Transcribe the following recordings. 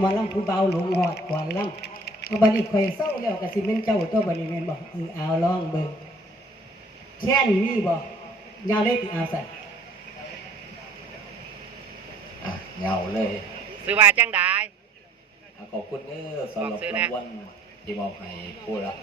หมอลำผู้เบาหลงหอดกว่าลำเอาบัดนี้ข่อยเศร้าแล้วก็สิเป็นเจ้าตัวบัดนี้แม่นบอกเออเอาลองเบิ่งแค่นี้มีบ่ยาวเล็กอาสัตว์อะเหงาเลยซื้อว่าจังได้อะขอบคุณเด้อสำหรับบอกซื้อนะรางวัลที่มอบให้ผู้รับ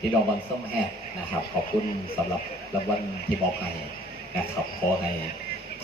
ที่ดอกบันส้มแฮกนะครับ ขอบคุณสำหรับรางวัลที่มอบให้นะครับขอให้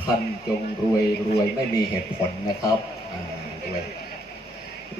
ท่านจงรวยรวยไม่มีเหตุผลนะครับอ่ารวย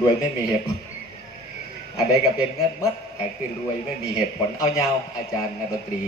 รวยไม่มีเหตุผลอันใดก็เป็นเงินหมัดแต่คือรวยไม่มีเหตุผลเอายาวอาจารย์นักดนตรี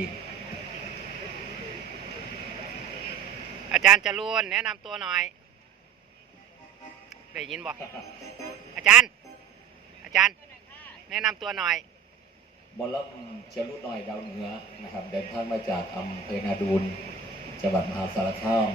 อาจารย์จรูนแนะนำตัวหน่อยได้ยินบ่อาจารย์ อาจารย์ แนะนำตัวหน่อยบอลลัมจะรุ่นหน่อยดาวเหนือนะครับ เดินทางมาจากอำเภอนาดูนจังหวัดมหาสารคาม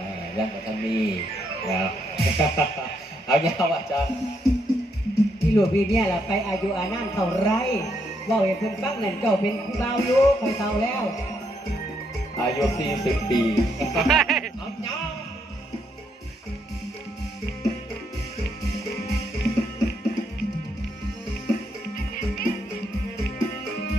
อ่าย่างกับท่านนี่ นะครับเอาเงี้ยครับอาจารย์พี่หลวงพี่เนี่ยล่ะไปอายุอานามเท่าไรเว่าให้เพิ่นฟังนั่นเจ้าเป็นผู้บ่าวอยู่คอยเฒ่าแล้ว อายุ40ปี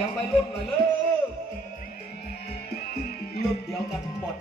สียงไปรุ่นหน่อยเลยรุ่นเดียวกันหมด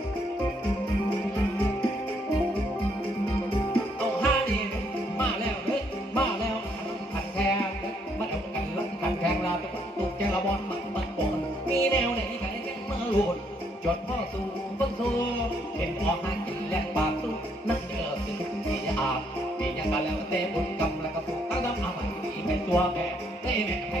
เห็นออกหากินแลกปากสู้นั่งเจอสิ่งที่อาบมีอย่างกันแล้วเตะบุญกำแล้วก็ผูตั้งน้ำเอาใหม่ให้ตัวแม่ให้แม่ให้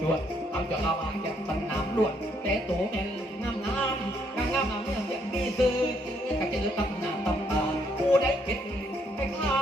ชวนทำจนเรามาแก่สนามล้วนเตะตัวแม่งามงามงามงามาเมื่อยังมีซื้อกะเจือตำหน้าตำตาผู้ใดคิดให้ข้า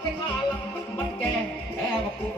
ให้ข้าลังมันแก่แค่ว่าผู้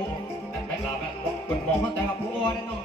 แต่ไม่ลาแบบบอกคนมองแต่ว่าผู้ได้นอน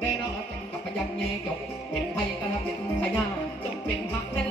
ได้นอนแต่กับพยัญชนะเกี่ยวเห็นไทยกันเป็นขยาจงเป็นหักแน่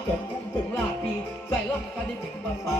ลาฟ้าผมปุ่งลาดปีใส่ล่ำกันที่เป็นภาษา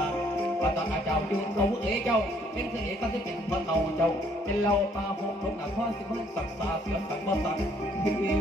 ว่าตอนอาเจ้าอยู่เขาเอ๋เจ้า เป็นเสน่ห์ก็จะเป็นพระเทาเจ้า เป็นเราปลาหกทุกหนักข้อสิบเพื่อนศักษาเสือสังภาษาเพียง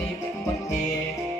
ดีเป็นคนเท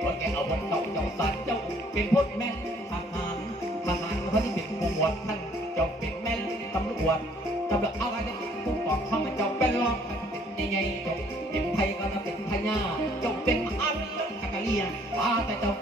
รถแกเอาบนเก่าเจ้าสัตว์เจ้าเป็นพลแม่นทหารทหารเขาที่เป็นผู้มวดท่านเจ้าเป็นแม่นตำรวจตำรวจเอาอะไรผู้ปกครอาเจ้าเป็นรองเป็นยังไเจ้าเป็นไทยก็จะเป็นพญาเจ้าเป็นอันตะกะเลียป้าแต่เจ้า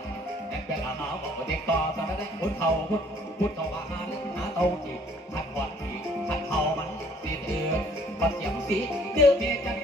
แต่เป็นอาหารบอกว่าเด็กต่อตอนได้นพุทเขาพุทธพุทธเขาอาหารหาเต้าจีทัดวาดจีทัดเขามันสีเดือดปัดเสียงสีเดือดเมจัน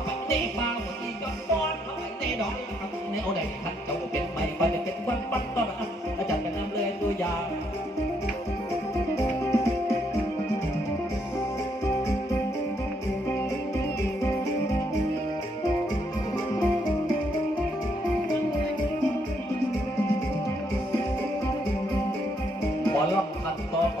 หมอลำพันต่อไป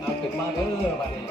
เอาขึ้นมาเด้อบัดนี้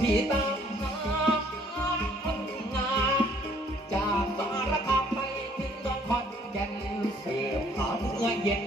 พี่ตามหาคนงามจากสารคามไปถึงเมืองขอนแก่นเสือผาเมื่อเย็น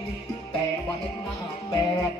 แต่ว่าเห็นหน้าแปด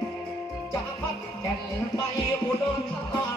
จากขอนแก่นไปอุดรธานี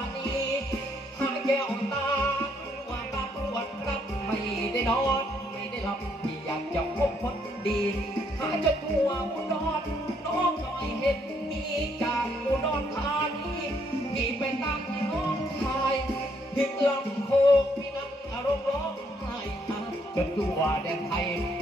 จนทั่วแดนไทย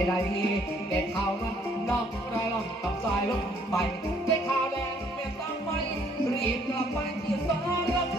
ที่ได้แต่ข่าวนั้นน้องกระลองตับสายลงไปได้ข่าวแล้วแม่ตั้งไปรีบกลับไปที่สาร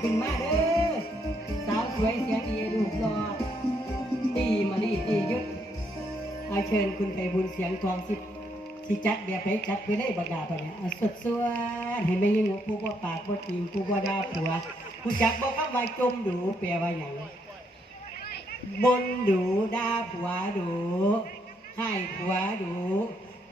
ทีมงานเนาะขึ้นมาเด้อสาวสวยเสียงดีรูปหล่อตีมาดีตียุดอาเชิญคุณไพบุญเสียงทองสิสิจัดแบบไหนจัดไปได้บรรดาไปเนี่ยสดสวดเห็นไหมยังหัวผู้บ่ปากบ่จริงผู้บ่ด่าผัวผู้จักบ่คำว่าจมดูแปลว่าอย่างบนดูด่าผัวดูให้ผัวดู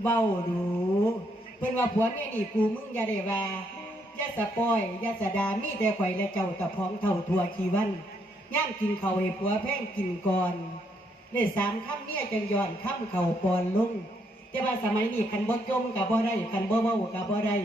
เบ้าดูเพิ่นว่าผัวเมียนี่กูมึงอย่าได้ว่า ย่าสะปอยอย่าสะดามีแต่ข่อยและเจ้าตะพ้องเท่าทั่วชีวันย่ามกินเขาวให้ผัวแพงกินก่อนได้สามคำเมียจังย้อนคำเขาปอนลงแต่ว่าสมัยนี้คันบ่จมกับบ่ได้คันบ่เว้ากับบ่ได้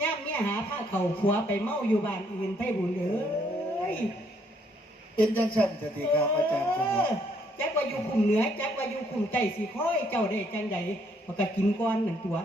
ย่ามเมียหาผ้าเขาผัวไปเมาอยู่บ้านอื่นไผบุญเอ้ยเป็นจังสันสติครับอาจารย์สมบัติจักว่าอยู่คุมเหนือจักว่าอยู่คุมใจสิค่อยเจ้าได้จังใดมันก็กินก่อนนั่นตัว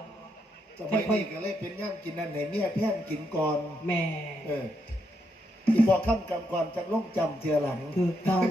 สมัยนี้ก็เลยเป็นย่ำกินนั่นไหนเมียแพ่นกินก่อนแม่เออที่พอค่ำกำก่อนจะล่งจำเทือหลังถูกต้อง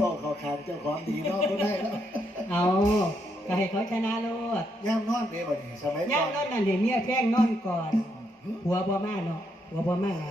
พ่อเขาขานเจ้าของดีเนาะก็ได้แล้วเอาก็ให้เขาชนะโลดย่ำนอนเด้บ่นี่สมัยย่าก่งอนนอนนั่นเดี๋ยวเมียแพงนอนก่อนหัวบ่มาเนาะหัวบ่มาไง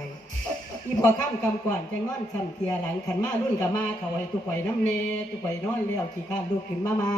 อีพอค่ำกำก่อนจังนอนซ้ำเทียหลังขันมารุ่นกับมาเขาให้ตุกไข่น้ำเนตุกไข่นอนเลี้ยวขี้ข้านลูกขึ้นมามา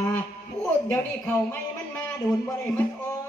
พูดเดี๋ยวนี้เขาไม่มันมาโดนบ่ได้มันอ่อน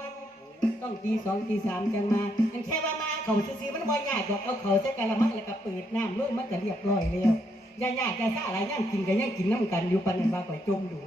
ต้องตีสองตีสามจังมาอันแค่ว่ามาเขาซื้อๆมันบ่ยากดอกเอาเขาใส่กะละมังแล้วก็เปิดน้ำลงมันก็เรียบร้อยแล้วอย่ายากอย่าซ่าอะไรย่างกินก็ย่างกินน้ำกันอยู่ปานนั้นว่าก่อยจมดู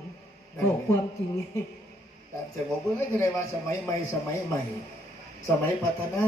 โอ้ความจริงแต่สมมติว่าจะได้มาสมัยใหม่สมัยใหม่ สมัยพัฒนา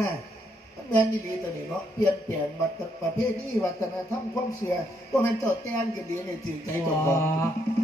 มันแม่นดีๆตัวนี้เนาะเปลี่ยนแปลงวัฒนประเภทนี้วัฒนธรรมความเชื่อพวกนั้นเจ้าแจ้งกันดีเนี่ยถือใจเจ้าของ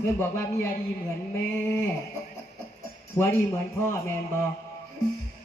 เพื่อนบอกว่าเมียดีเหมือนแม่ผัวดีเหมือนพ่อแมนบอก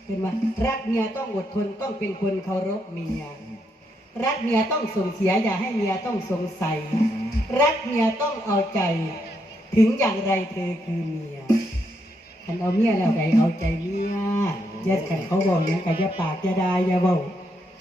เป็นว่ารักเมียต้องอดทนต้องเป็นคนเคารพเมีย รักเมียต้องส่งเสียอย่าให้เมียต้องสงสัย รักเมียต้องเอาใจ ถึงอย่างไรเธอคือเมียนเอาเมียแล้วไงเอาใจเมียอย่าขันเขาบอกยังไงอย่าปากอย่าได้อย่าเบา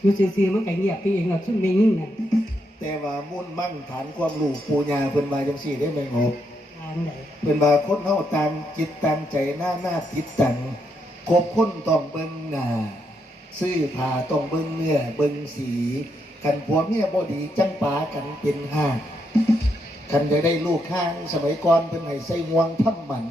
อยู่ซื่อๆมันก็เงียบไปเองหรอกซุ่มได้ยินน่ะแต่ว่ามุ่นมั่งฐานความรู้ปูญาเพิ่นว่าจังซี่ได้ไหมงบทางไหนเพิ่นว่าคนเฮาตามจิตตามใจหน้าหน้าติดตัง คบคนต้องเบิ่งหน้าซื้อผ้าต้องเบิ่งเนื้อเบิ่งสีคันผัวเมียบ่ดีจังปากันเป็นห้าคันจะได้ลูกข้างสมัยก่อนเพิ่นให้ใส่งวงทำหมัน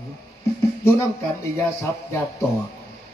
อยู่นํกันนี่อยาซับยาต่อ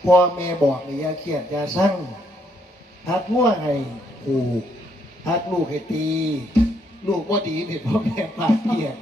พ่อแม่บอกนี่อยาเครียดยาสั่งหักงัวให้ผูกหักลูกให้ตี ลูกบ่ดีนี่พ่อแม่ปากเกียด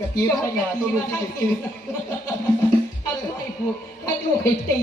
กะทิพัฒนาตัวลูกที่ติด ลูกให้ผูกถ้าลูกให้ตี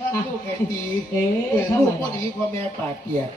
ถ้าลูกแข่งดีเอ๊เออะธรรลูมกพ่อดาดีพ่อแม่ปากเปียก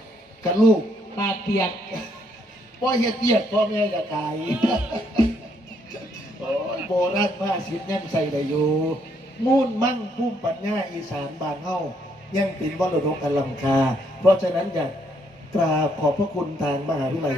กับลูกปากเปียกพ่อเฮ็ดเปียกพ่อแม่จะตายโอ้ยโบราณมาสิทธิ์ยังใส่ได้อยู่มูลมั่งภูมิปัญญาอีสานบ้านเฮายังเป็นมรดกอันล้ำค่าเพราะฉะนั้นอยาก กราบขอบพระคุณทางมหาวิทยาลัย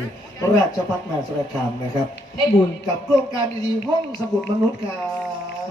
ราชภัฏมหาสารคามนะครับ ให้บุญ กับโครงการดีๆห้องสมุดมนุษย์ครั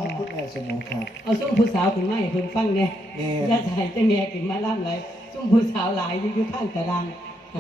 บคุณแม่สมองครับ เอาซุ้มผู้สาวขึ้นมาให้เพิ่นฟังเนี่ยแม่ อย่าใส่แต่แม่ขึ้นมาล่ำไรซุ้มผู้สาวหลายอยู่อยู่ข้างตาราง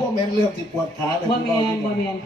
พวกแม่นเริ่มสิปวดขาเลยบ่แมนบ่แมน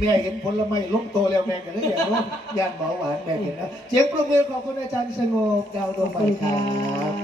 แม่เห็นผลไม้ล้มโตแล้วแม่ก็เลยอยากรู้ย่านเบาหวานแม่เห็นนะเสียงปรบมือของคุณอาจารย์สงบดาวดขวองบใหม่คุณคครัรับบ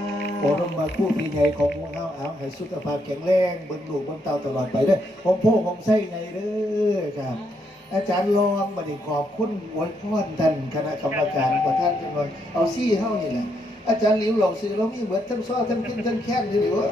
โอ้ลงมาคู่พี่ใหญ่ของพวกเขา เอาให้สุขภาพแข็งแรงเบิ่งลูกเบิ่งเตาตลอดไปเด้อของพ่อของไส้ไงเด้อครับ อาจารย์รองบัดนี้ขอบคุณอวยพรท่านคณะกรรมการประท่านจังหวัดเอาซี่เฮานี่แหละอาจารย์หลิวเหล่าซื้อเรามีเหมือนทั้งซ้อทั้งพินทั้งแค้นนี่หรือว่า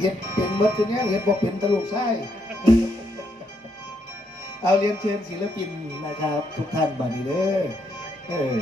เห็ดเป็นหมดทีเนี้ยเห็ดบอกเป็นตลกไส้เอาเรียนเชิญศิลปินนะครับ ทุกท่านบัดนี้เด้อเออ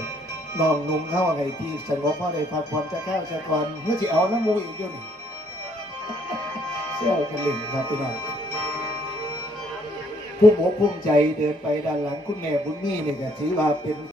น้องนุ่งเข้าไงที่สงบพ่อได้พักผ่อนจะเข้าจะก่อนเพื่อจะเอาน้ำมูกอีกอยู่นี่ เสี่ยวกันเล่งครับพี่น้องผู้หมกภูมิใจเดินไปด้านหลังคุณแม่บุญมีเนี่ยก็ถือว่าเป็น